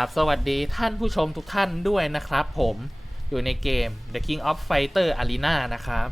ครับสวัสดีท่านผู้ชมทุกท่านด้วยนะครับผมอยู่ในเกม The King of Fighter Arena นะครับ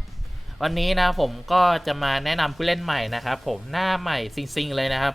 วันนี้นะผมก็จะมาแนะนำผู้เล่นใหม่นะครับ ผมหน้าใหม่ซิงๆเลยนะครับ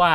ว่า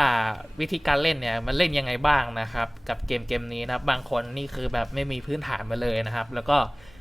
วิธีการเล่นเนี่ยมันเล่นยังไงบ้างนะครับ กับเกมเกมนี้นะครับ บางคนนี่คือแบบไม่มีพื้นฐานมาเลยนะครับ แล้วก็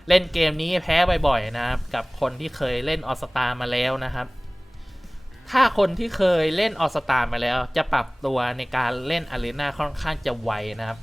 เล่นเกมนี้แพ้บ่อยๆนะครับ กับคนที่เคยเล่นออสตามาแล้วนะครับ ถ้าคนที่เคยเล่นออสตามาแล้ว จะปรับตัวในการเล่นอารีนาค่อนข้างจะไวนะครับ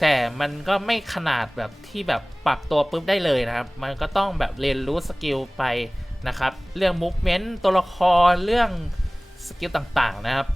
แต่มันก็ไม่ขนาดแบบที่แบบปรับตัวปุ๊บได้เลยนะครับ มันก็ต้องแบบเรียนรู้สกิลไปนะครับ เรื่องมูฟเมนต์ตัวละครเรื่องสกิลต่างๆนะครับ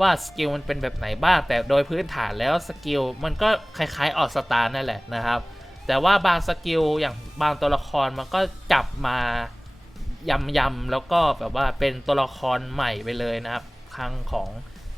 ว่าสกิลมันเป็นแบบไหนบ้าง แต่โดยพื้นฐานแล้วสกิลมันก็คล้ายๆออสตานั่นแหละนะครับ แต่ว่าบางสกิลอย่างบางตัวละครมันก็จับมา ยำยำๆแล้วก็แบบว่าเป็นตัวละครใหม่ไปเลยนะครับ ครั้งของ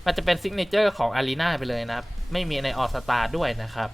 มันจะเป็นซิกเนเจอร์ของอารีนาไปเลยนะครับ ไม่มีในออสตาด้วยนะครับ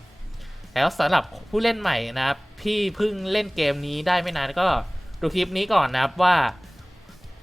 แล้วสำหรับผู้เล่นใหม่นะครับ พี่เพิ่งเล่นเกมนี้ได้ไม่นานก็ดูคลิปนี้ก่อนนะครับว่า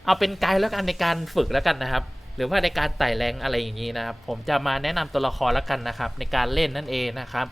เอาเป็นไกด์แล้วกันในการฝึกแล้วกันนะครับ หรือว่าในการไต่แรงอะไรอย่างนี้นะครับ ผมจะมาแนะนำตัวละครแล้วกันนะครับ ในการเล่นนั่นเองนะครับ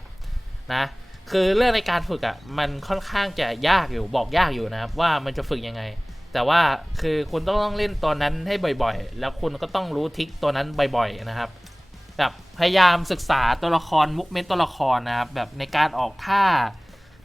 นะคือเรื่องในการฝึกอะ่ะมันค่อนข้างจะยากอยู่บอกยากอยู่นะครับ ว่ามันจะฝึกยังไง แต่ว่าคือคุณต้องเล่นตัวนั้นให้บ่อยๆ แล้วคุณก็ต้องรู้ทิกตัวนั้นบ่อยๆนะครับแบบพยายามศึกษาตัวละครมุกเมนตัวละครนะครับแบบในการออกท่า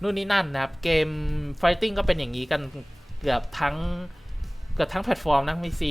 นู่นนี่นั่นนะครับ เกมไฟติ้งก็เป็นอย่างนี้กันเกือบทั้งเกือบทั้งแพลตฟอร์มนะ PC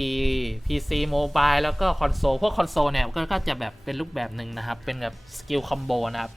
PC โมบายแล้วก็คอนโซลพวกคอนโซลเนี่ยก็ก็จะแบบเป็นรูปแบบหนึ่งนะครับ เป็นแบบสกิลคอมโบนะครับ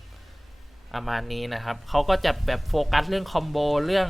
ประมาณนี้นะครับเขาก็จะแบบโฟกัสเรื่องคอมโบเรื่อง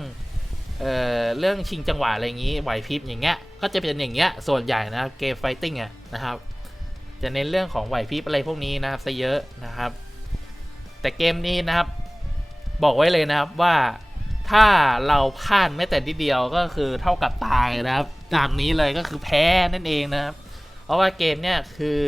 เอ่อเรื่องชิงจังหวะอะไรอย่างนี้ไหวพริบอย่างเงี้ยก็จะเป็นอย่างเงี้ยส่วนใหญ่นะเกมไฟติ้งอะนะครับ จะเน้นเรื่องของไหวพริบอะไรพวกนี้นะครับซะเยอะนะครับ แต่เกมนี้นะครับ บอกไว้เลยนะครับว่าถ้าเราพลาดแม้แต่นิดเดียวก็คือเท่ากับตายนะครับตามนี้เลยก็คือแพ้นั่นเองนะครับ เพราะว่าเกมเนี่ยคือ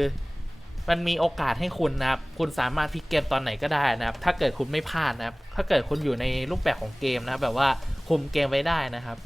มันมีโอกาสให้คุณนะครับ คุณสามารถพลิกเกมตอนไหนก็ได้นะครับ ถ้าเกิดคุณไม่พลาดนะครับ ถ้าเกิดคุณอยู่ในรูปแบบของเกมนะแบบว่า คุมเกมไว้ได้นะครับ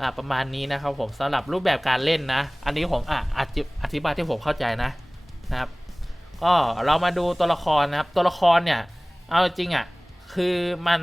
อ่าประมาณนี้นะครับผมสำหรับรูปแบบการเล่นนะ อันนี้ผมอะอธิอธิบายที่ผมเข้าใจนะนะครับ ก็เรามาดูตัวละครนะครับ ตัวละครเนี่ยเอาจริงอะคือมัน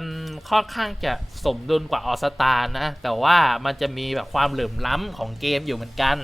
ค่อนข้างจะสมดุลกว่าออสตานะแต่ว่ามันจะมีแบบความเหลื่อมล้ำของเกมอยู่เหมือนกัน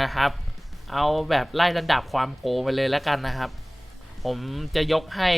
นะครับ เอาแบบไล่ระดับความโกงไปเลยแล้วกันนะครับ ผมจะยกให้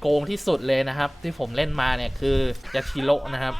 โกงที่สุดเลยนะครับ ที่ผมเล่นมาเนี่ยคือยาชิโร่นะครับ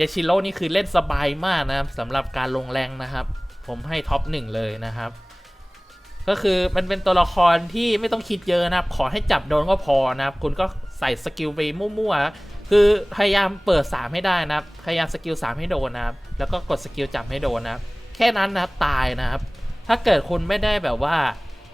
ยาชิโร่นี่คือเล่นสบายมากนะครับสำหรับการลงแรงนะครับ ผมให้ท็อปหนึ่งเลยนะครับ ก็คือมันเป็นตัวละครที่ไม่ต้องคิดเยอะนะครับ ขอให้จับโดนก็พอนะครับ คุณก็ใส่สกิลไปมั่วๆคือพยายามเปิด 3 ให้ได้นะครับ พยายามสกิล3ให้โดนนะครับ แล้วก็กดสกิลจับให้โดนนะครับ แค่นั้นนะครับตายนะครับ ถ้าเกิดคุณไม่ได้แบบว่า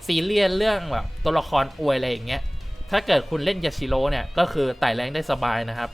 ซีเรียสเรื่องแบบตัวละครอวยอะไรอย่างเงี้ยถ้าเกิดคุณเล่นยาชิโร่เนี่ยก็คือไต่แรงได้สบายนะครับ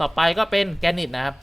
ต่อไปก็เป็นแกนิดนะครับ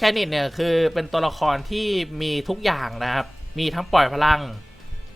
แกนิดเนี่ยคือเป็นตัวละครที่มีทุกอย่างนะครับ มีทั้งปล่อยพลัง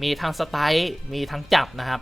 มีทั้งสไตล์มีทั้งจับนะครับ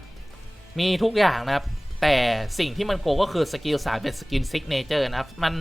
มีทุกอย่างนะครับ แต่สิ่งที่มันโกก็คือสกิลสามเป็นสกิลซิกเนเจอร์นะครับ มัน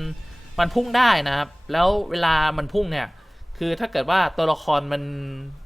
มันพุ่งได้นะครับ แล้วเวลามันพุ่งเนี่ย คือถ้าเกิดว่าตัวละครมัน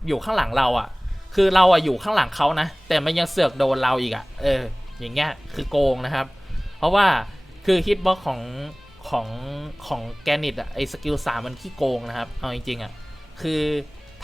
อยู่ข้างหลังเราอะ่ะ คือเราอะอยู่ข้างหลังเขานะ แต่มันยังเสือกโดนเราอีกอะ่ะ เออ อย่างเงี้ย คือโกงนะครับ เพราะว่า คือฮิตบ็อกของของของแกนิตอะไอสกิลสามมันขี้โกงนะครับ เอาจริงๆอะคือ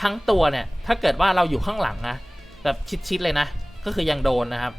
ทั้งตัวเนี่ย ถ้าเกิดว่าเราอยู่ข้างหลังนะแบบชิดๆเลยนะ ก็คือยังโดนนะครับ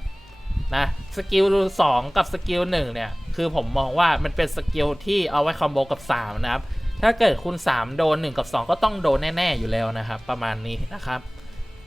นะสกิลสองกับสกิลหนึ่งเนี่ย คือผมมองว่ามันเป็นสกิลที่เอาไว้คอมโบกับสามนะครับ ถ้าเกิดคุณ 3 โดน 1 กับ 2 ก็ต้องโดนแน่ ๆ อยู่แล้วนะครับ ประมาณนี้นะครับ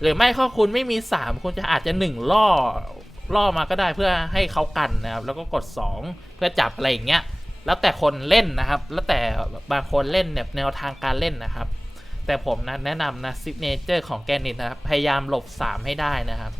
หรือไม่ก็คุณไม่มี 3 คุณจะอาจจะ 1 ล่อ ล่อมาก็ได้เพื่อให้เขากันนะครับแล้วก็กด 2 เพื่อจับอะไรอย่างเงี้ยแล้วแต่คนเล่นนะครับ แล้วแต่บางคนเล่นแบบแนวทางการเล่นนะครับ แต่ผมนะแนะนำนะซิกเนเจอร์ของแกนิตนะครับ พยายามหลบ 3 ให้ได้นะครับ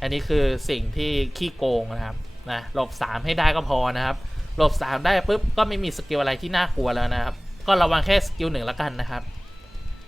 อันนี้คือสิ่งที่ขี้โกงนะครับนะหลบ 3 ให้ได้ก็พอนะครับ หลบ 3 ได้ปุ๊บก็ไม่มีสกิลอะไรที่น่ากลัวแล้วนะครับ ก็ระวังแค่สกิลหนึ่งล้วกันนะครับ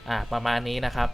อ่าประมาณนี้นะครับ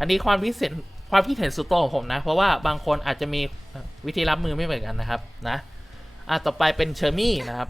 อันนี้ความพิเศษ ความคิดเห็นสุดโต่งของผมนะ เพราะว่าบางคนอาจจะมีวิธีรับมือไม่เหมือนกันนะครับนะอ่าต่อไปเป็นเชอร์มี่นะครับ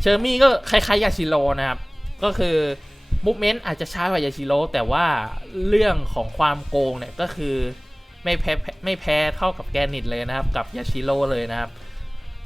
เชอร์มี่ก็คล้ายๆยาชิโร่นะครับ ก็คือมูฟเมนต์อาจจะช้ากว่ายาชิโร่แต่ว่าเรื่องของความโกงเนี่ยก็คือไม่แพ้ไม่แพ้เท่ากับแกนิตเลยนะครับ กับยาชิโร่เลยนะครับ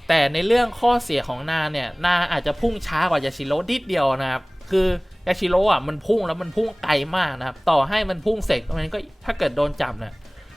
แต่ในเรื่องข้อเสียของนาเนี่ยนาอาจจะพุ่งช้ากว่ายาชิโร่นิดเดียวนะครับ คือ ยาชิโร่อะมันพุ่งแล้วมันพุ่งไกลมากนะครับ ต่อให้มันพุ่งเสร็จมันก็ถ้าเกิดโดนจับเนี่ย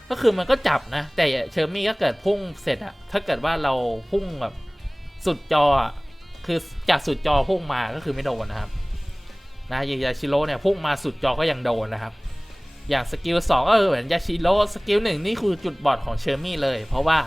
ก็คือมันก็จับนะ แต่เชอร์มี่ก็เกิดพุ่งเสร็จอะถ้าเกิดว่าเราพุ่งแบบสุดจอคือจากสุดจอพุ่งมาก็คือไม่โดนนะครับนะอย่างยาชิโร่เนี่ยพุ่งมาสุดจอก็ยังโดนนะครับ อย่างสกิลสองก็เหมือนยาชิโร่สกิลหนึ่งนี่คือจุดบอดของเชอร์มี่เลย เพราะว่า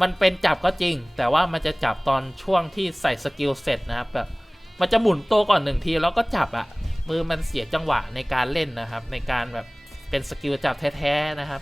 มันเป็นจับก็จริง แต่ว่ามันจะจับตอนช่วงที่ใส่สกิลเสร็จนะครับแบบ มันจะหมุนตัวก่อนหนึ่งทีแล้วก็จับอะมือมันเสียจังหวะในการเล่นนะครับ ในการแบบเป็นสกิลจับแท้ๆนะครับ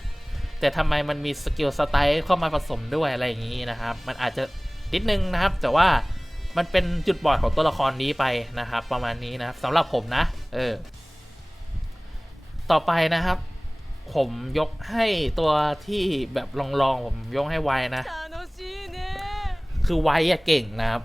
แต่ทำไมมันมีสกิลสไตล์เข้ามาผสมด้วยอะไรอย่างนี้นะครับ มันอาจจะนิดนึงนะครับ แต่ว่ามันเป็นจุดบอดของตัวละครนี้ไปนะครับ ประมาณนี้นะครับสำหรับผมนะ เออ ต่อไปนะครับ ผมยกให้ตัวที่แบบลองๆผมยกให้ไวนะ คือไวอะเก่งนะครับ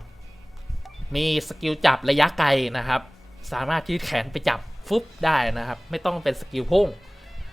มีสกิลจับระยะไกลนะครับ สามารถยืดแขนไปจับฟึบได้นะครับ ไม่ต้องเป็นสกิลพุ่ง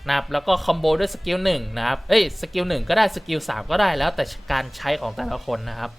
นะครับแล้วก็คอมโบด้วยสกิลหนึ่งนะครับ เอ้ยสกิลหนึ่งก็ได้สกิลสามก็ได้แล้วแต่การใช้ของแต่ละคนนะครับ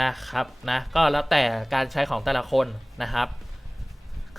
นะครับนะก็แล้วแต่การใช้ของแต่ละคนนะครับ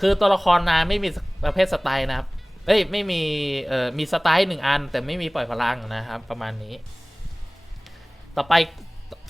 คือตัวละครนาไม่มีประเภทสไตล์นะครับเอ้ยไม่มีเอ่อมีสไตล์หนึ่งอัน แต่ไม่มีปล่อยพลังนะครับ ประมาณนี้ ต่อไป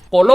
โกโล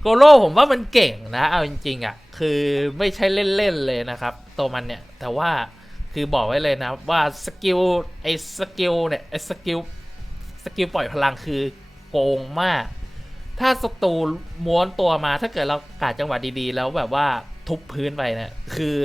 โกโลผมว่ามันเก่งนะ เอาจริงๆอะ คือไม่ใช่เล่นๆเลยนะครับ ตัวมันเนี่ย แต่ว่าคือบอกไว้เลยนะ ว่าสกิลไอ้สกิลเนี่ยไอ้สกิลสกิลปล่อยพลังคือโกงมาก ถ้าศัตรูม้วนตัวมาถ้าเกิดเรากาดจังหวะดีๆ แล้วแบบว่าทุบพื้นไปเนี่ยคือ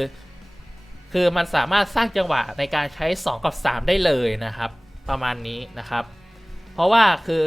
คือมันสามารถสร้างจังหวะในการใช้ 2 กับ 3 ได้เลยนะครับ ประมาณนี้นะครับ เพราะว่าคือ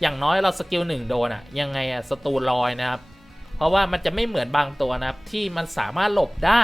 อย่างน้อยเราสกิลหนึ่งโดนอะยังไงอะศัตรูลอยนะครับ เพราะว่ามันจะไม่เหมือนบางตัวนะครับ ที่มันสามารถหลบได้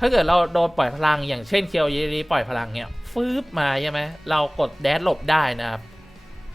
ถ้าเกิดเราโดนปล่อยพลังอย่างเช่นเคียวยีรีปล่อยพลังเนี่ยฟืบมาใช่ไหมเรากดแดดหลบได้นะครับ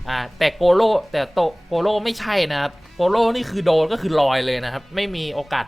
อ่าแต่โกโลแต่โตโกโลไม่ใช่นะครับโกโลนี่คือโดนก็คือลอยเลยนะครับ ไม่มีโอกาส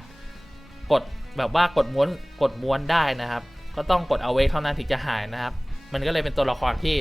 กดแบบว่ากดม้วนกดม้วนได้นะครับ ก็ต้องกดเอาไว้เท่านั้นถึงจะหายนะครับ มันก็เลยเป็นตัวละครที่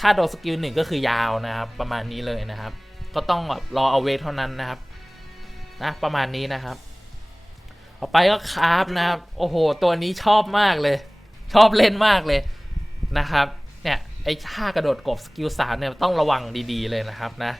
ถ้าโดนสกิลหนึ่งก็คือยาวนะครับ ประมาณนี้เลยนะครับ ก็ต้องแบบรอเอาเวทเท่านั้นนะครับ นะประมาณนี้นะครับต่อไปก็คราฟนะครับ โอ้โห ตัวนี้ชอบมากเลย ชอบเล่นมากเลยนะครับ เนี่ยไอ้ท่ากระโดดกบสกิลสามเนี่ยต้องระวังดีๆเลยนะครับนะ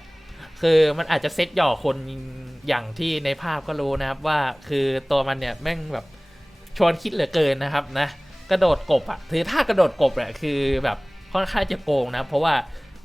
คือมันอาจจะเซตหย่อคนอย่างที่ในภาพก็รู้นะครับว่าคือตัวมันเนี่ยแม่งแบบชวนคิดเหลือเกินนะครับนะ กระโดดกบอะ่ะคือถ้ากระโดดกบเนี่ยคือแบบ ค่อนข้างจะโกงนะ เพราะว่า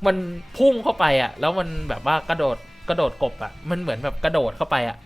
มันพุ่งเข้าไปอะ แล้วมันแบบว่ากระโดดกระโดดกบอะ มันเหมือนแบบกระโดดเข้าไปอะ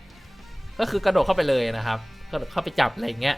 ก็คือกระโดดเข้าไปเลยนะครับกระโดดเข้าไปจับอะไรเงี้ย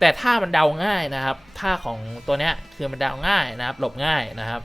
แต่ถ้ามันเดาง่ายนะครับท่าของตัวเนี้ยคือมันเดาง่ายนะครับ หลบง่ายนะครับ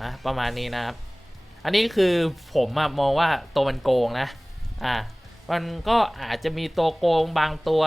อะประมาณนี้นะครับ อันนี้คือผมมองว่าตัวมันโกงนะอะมันก็อาจจะมีตัวโกงบางตัว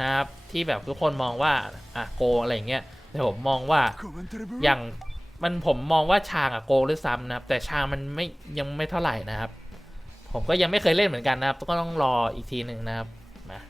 นะครับ ที่แบบทุกคนมองว่าอะโกงอะไรเงี้ยแต่ผมมองว่าอย่าง มันผมมองว่าชางอะโกงด้วยซ้ำนะครับแต่ชางมันไม่ยังไม่เท่าไหร่นะครับ ผมก็ยังไม่เคยเล่นเหมือนกันนะครับ ก็ต้องรออีกทีหนึ่งนะครับมา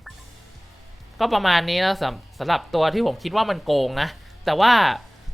ก็ประมาณนี้นะสำสำหรับตัวที่ผมคิดว่ามันโกงนะ แต่ว่า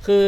คือ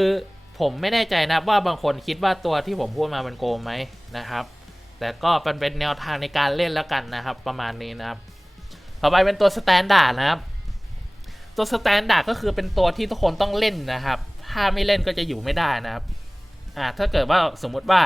ผมไม่แน่ใจนะว่าบางคนคิดว่าตัวที่ผมพูดมามันโกงไหมนะครับ แต่ก็เป็นเป็นแนวทางในการเล่นแล้วกันนะครับ ประมาณนี้นะครับ ต่อไปเป็นตัวสแตนดาร์ดนะครับ ตัวสแตนดาร์ดก็คือเป็นตัวที่ทุกคนต้องเล่นนะครับ ถ้าไม่เล่นก็จะอยู่ไม่ได้นะครับอ่าถ้าเกิดว่าสมมุติว่า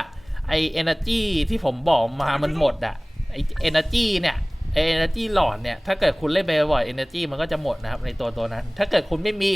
ไอเอเนอร์จีที่ผมบอกมามันหมดอะไอเอเนอร์จีเนี่ยไอเอเนจีหลอดเนี่ยถ้าเกิดคุณเล่นไปบ่อยเอเนอร์จีมันก็จะหมดนะครับในตัวตัวนั้น ถ้าเกิดคุณไม่มี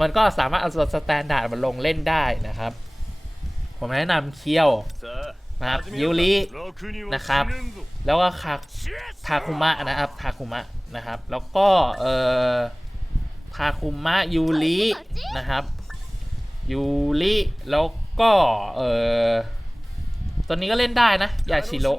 มันก็สามารถเอาสแตนดาร์ดมาลงเล่นได้นะครับ ผมแนะนำเคียวนะครับยูรินะครับ แล้วก็คาทาคุมะนะครับทาคุมะนะครับ แล้วก็เอ่อทาคุมะยูรินะครับ ยูริแล้วก็เออตัวนี้ก็เล่นได้นะ ยาชิโร่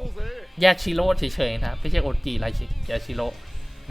ยาชิโร่เฉยๆนะไม่ใช่โอจีไรชิยาชิโร่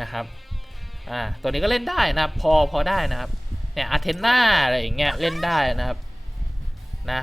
นะครับอ่าตัวนี้ก็เล่นได้นะพอพอได้นะครับเนี่ยอาเทนนาอะไรอย่างเงี้ยเล่นได้นะครับนะ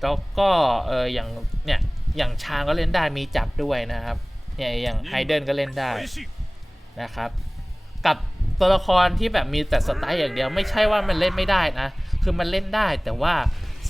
แล้วก็เอออย่างเนี่ยอย่างชางก็เล่นได้มีจับด้วยนะครับเนี่ยอย่างไฮเดนก็เล่นได้นะครับ กับตัวละครที่แบบมีแต่สไตล์อย่างเดียวไม่ใช่ว่ามันเล่นไม่ได้นะ คือมันเล่นได้แต่ว่า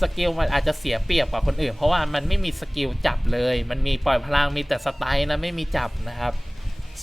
สกิลมันอาจจะเสียเปรียบกว่าคนอื่น เพราะว่ามันไม่มีสกิลจับเลย มันมีปล่อยพลังมีแต่สไตล์นะไม่มีจับนะครับ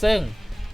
ซึ่ง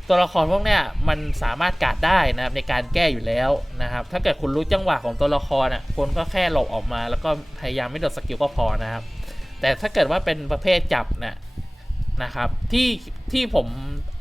ตัวละครพวกเนี้ยมันสามารถกาดได้นะครับในการแก้อยู่แล้วนะครับ ถ้าเกิดคุณรู้จังหวะของตัวละครอะคุณก็แค่หลบออกมา แล้วก็พยายามไม่โดนสกิลก็พอนะครับ แต่ถ้าเกิดว่าเป็นประเภทจับเนี่ยนะครับที่ที่ผม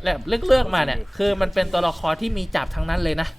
เลือกเลือกมาเนี่ยคือมันเป็นตัวละครที่มีจับทั้งนั้นเลยนะ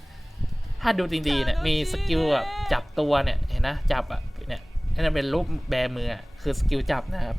ถ้าดูดีๆเนี่ยมีสกิลแบบจับตัวเนี่ยเห็นนะจับอะเนี่ยนี่เป็นรูปแบมืออะคือสกิลจับนะครับ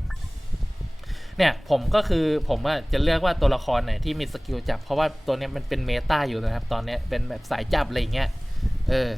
เนี่ยผมก็คือผมว่าจะเลือกว่าตัวละครไหนที่มีสกิลจับ เพราะว่าตัวเนี้ยมันเป็นเมตาอยู่นะครับ ตอนเนี้ยเป็นแบบสายจับอะไรอย่างเงี้ยเออ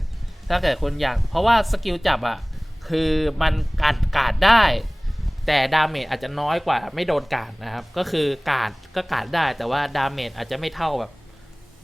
ถ้าเกิดคุณอยาก เพราะว่าสกิลจับอะคือมันการกาดได้ แต่ดาเมจอาจจะน้อยกว่าไม่โดนกาดนะครับ ก็คือกาดก็กาดได้แต่ว่าดาเมจอาจจะไม่เท่าแบบ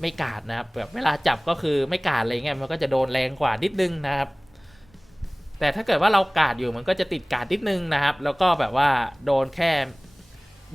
ไม่กาดนะครับแบบเวลาจับก็คือไม่กาดอะไรเงี้ยมันก็จะโดนแรงกว่านิดนึงนะครับ แต่ถ้าเกิดว่าเรากาดอยู่มันก็จะติดกาดนิดนึงนะครับ แล้วก็แบบว่าโดนแค่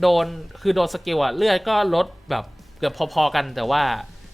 โดนคือโดนสกิลอะเลือดก็ลดแบบเกือบพอๆกันแต่ว่า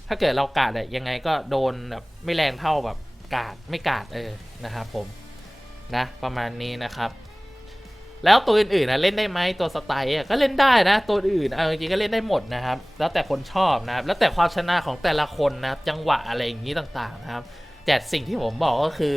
ถ้าเกิดเรากาดอะยังไงก็โดนแบบไม่แรงเท่าแบบกาดไม่กาดเออนะครับผมนะประมาณนี้นะครับ แล้วตัวอื่นๆนะเล่นได้ไหมตัวสไตล์อะก็เล่นได้นะ ตัวอื่นเอาจริงๆก็เล่นได้หมดนะครับ แล้วแต่คนชอบนะครับ แล้วแต่ความชนะของแต่ละคนนะครับจังหวะอะไรอย่างนี้ต่างๆนะครับ แต่สิ่งที่ผมบอกก็คือ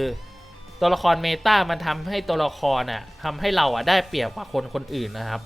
ตัวละครเมตามันทำให้ตัวละครอะทำให้เราอะได้เปรียบกว่าคนคนอื่นนะครับ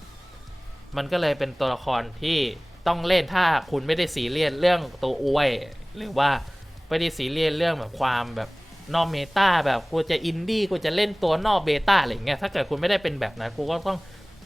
มันก็เลยเป็นตัวละครที่ต้องเล่นถ้าคุณไม่ได้สีเรียสเรื่องตัวอวย หรือว่าไม่ได้สีเรียสเรื่องแบบความแบบ นอกเมตาแบบกูจะอินดี้กูจะเล่นตัวนอกเบต้าอะไรอย่างเงี้ยถ้าเกิดคุณไม่ได้เป็นแบบนั้นกูก็ต้อง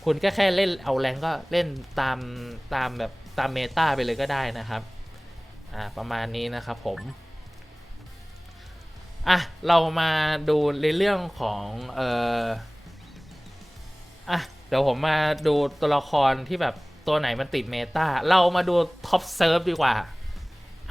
คุณก็แค่เล่นเอาแรงก็เล่นตามตามแบบตามเมตาไปเลยก็ได้นะครับอ่าประมาณนี้นะครับผมอะเรามาดูในเรื่องของเอ่ออะเดี๋ยวผมมาดูตัวละครที่แบบตัวไหนมันติดเมตาเรามาดูท็อปเซิร์ฟดีกว่า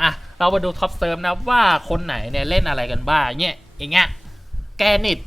อะเรามาดูท็อปเซิร์ฟนะว่าคนไหนเนี่ยเล่นอะไรกันบ้างเนี่ยอย่างเงี้ยแกนิด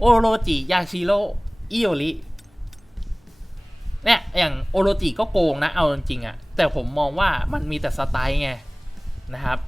โอโรจิยาชิโร่อิโอริเนี่ยอย่างโอโรจิก็โกงนะเอาจริงๆอะแต่ผมมองว่ามันมีแต่สไตล์ไงนะครับ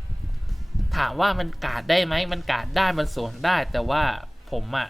ถามว่ามันกาดได้ไหมมันกาดได้มันสวนได้ แต่ว่าผมอะ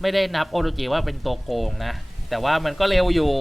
ไม่ได้นับโอโรจิว่าเป็นตัวโกงนะ แต่ว่ามันก็เร็วอยู่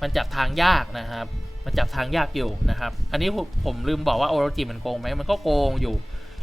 มันจับทางยากนะครับ มันจับทางยากอยู่นะครับ อันนี้ผมลืมบอกว่าโอโรจิมันโกงไหมมันก็โกงอยู่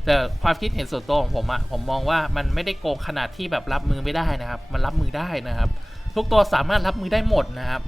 แต่ความคิดเห็นส่วนตัวของผมอะผมมองว่ามันไม่ได้โกงขนาดที่แบบรับมือไม่ได้นะครับ มันรับมือได้นะครับ ทุกตัวสามารถรับมือได้หมดนะครับ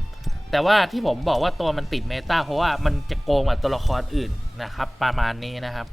แต่ว่าที่ผมบอกว่าตัวมันติดเมตาเพราะว่ามันจะโกงกว่าตัวละครอื่นนะครับ ประมาณนี้นะครับ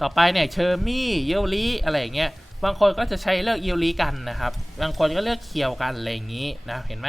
ต่อไปเนี่ยเชอร์มี่เยลลี่อะไรอย่างเงี้ยบางคนก็จะใช้เลือกเยลลี่กันนะครับ บางคนก็เลือกเคียวกันอะไรอย่างงี้นะเห็นไหม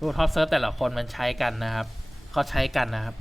รูท็อปเซิร์ฟแต่ละคนมันใช้กันนะครับเขาใช้กันนะครับ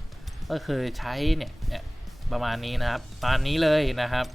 ก็คือใช้เนี่ยเนี่ยประมาณนี้นะครับประมาณนี้เลยนะครับ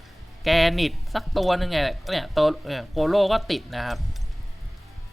แกนิดสักตัวหนึ่งไงเนี่ยตัวเนี่ยโกโลก็ติดนะครับ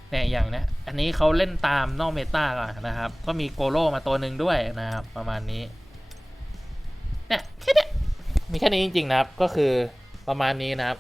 เนี่ยอย่างนี้อันนี้เขาเล่นตามนอกเมตาก่อนนะครับ ก็มีโกโลมาตัวหนึ่งด้วยนะครับ ประมาณนี้เนี่ยแค่นี้มีแค่นี้จริง ๆ นะครับ ก็คือประมาณนี้นะครับ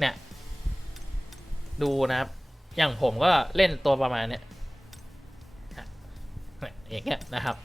เนี่ย ดูนะครับ อย่างผมก็เล่นตัวประมาณเนี้ยอยอย่างเงี้ยนะครับ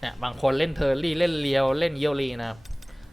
เนี่ยบางคนเล่นเทอร์รี่เล่นเลียวเล่นเยียวรีนะครับ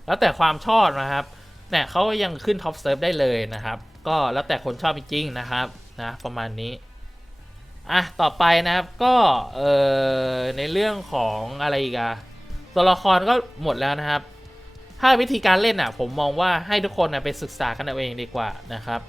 แล้วแต่ความชอบนะครับเนี่ยเขายังขึ้นท็อปเซิร์ฟได้เลยนะครับ ก็แล้วแต่คนชอบจริงๆนะครับนะประมาณนี้อะต่อไปนะครับก็เอ่อในเรื่องของอะไรอีกอะตัวละครก็หมดแล้วนะครับ ถ้าวิธีการเล่นอะผมมองว่าให้ทุกคนนะไปศึกษากันเอาเองดีกว่านะครับ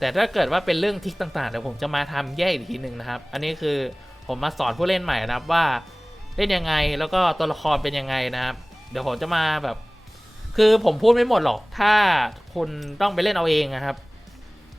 แต่ถ้าเกิดว่าเป็นเรื่องทิกต่างๆเดี๋ยวผมจะมาทำแยกอีกทีหนึ่งนะครับ อันนี้คือผมมาสอนผู้เล่นใหม่นะครับว่าเล่นยังไงแล้วก็ตัวละครเป็นยังไงนะครับ เดี๋ยวผมจะมาแบบ คือผมพูดไม่หมดหรอก ถ้าคุณต้องไปเล่นเอาเองนะครับ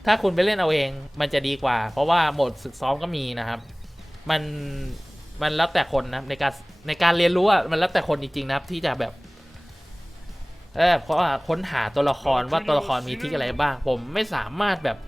ถ้าคุณไปเล่นเอาเองมันจะดีกว่า เพราะว่าโหมดฝึกซ้อมก็มีนะครับ มันมันแล้วแต่คนนะในการในการเรียนรู้อะมันแล้วแต่คนจริงๆนะครับที่จะแบบเออเพราะว่าค้นหาตัวละครว่าตัวละครมีทิกอะไรบ้าง ผมไม่สามารถแบบ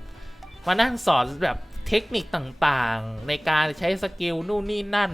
มานั่งสอนแบบเทคนิคต่างๆ ในการใช้สกิลนู่นนี่นั่น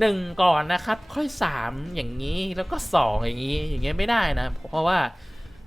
หนึ่งก่อนนะครับ ค่อยสามอย่างนี้แล้วก็สองอย่างนี้อย่างเงี้ยไม่ได้นะ เพราะว่า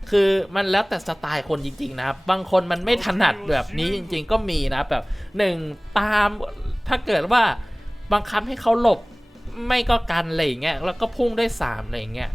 คือมันแล้วแต่สไตล์คนจริง ๆ นะครับ บางคนมันไม่ถนัดแบบนี้จริง ๆ ก็มีนะแบบหนึ่งตามถ้าเกิดว่าบังคับให้เขาหลบไม่ก็กันอะไรอย่างเงี้ยแล้วก็พุ่งได้สามอะไรอย่างเงี้ย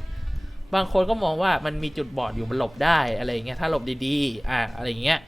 บางคนก็มองว่ามันมีจุดบอดอยู่มันหลบได้อะไรอย่างเงี้ยถ้าหลบดีๆอะอะไรอย่างเงี้ย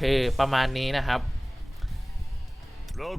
คือประมาณนี้นะครับ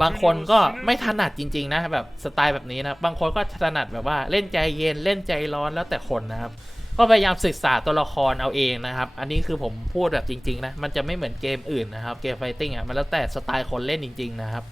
บางคนก็ไม่ถนัดจริง ๆ นะแบบสไตล์แบบนี้นะบางคนก็ถนัดแบบว่าเล่นใจเย็นเล่นใจร้อนแล้วแต่คนนะครับ ก็พยายามศึกษาตัวละครเอาเองนะครับ อันนี้คือผมพูดแบบจริง ๆ นะ มันจะไม่เหมือนเกมอื่นนะครับ เกมไฟติ้งอะมันแล้วแต่สไตล์คนเล่นจริง ๆ นะครับ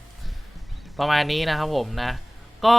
ประมาณนี้นะครับผมนะ ก็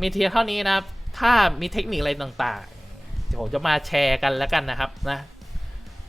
มีเทียเท่านี้นะครับ ถ้ามีเทคนิคอะไรต่างๆเดี๋ยวผมจะมาแชร์กันแล้วกันนะครับนะ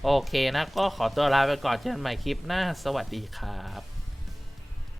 โอเคนะ ก็ขอตัวลาไปก่อนเจอกันใหม่คลิปหน้า สวัสดีครับ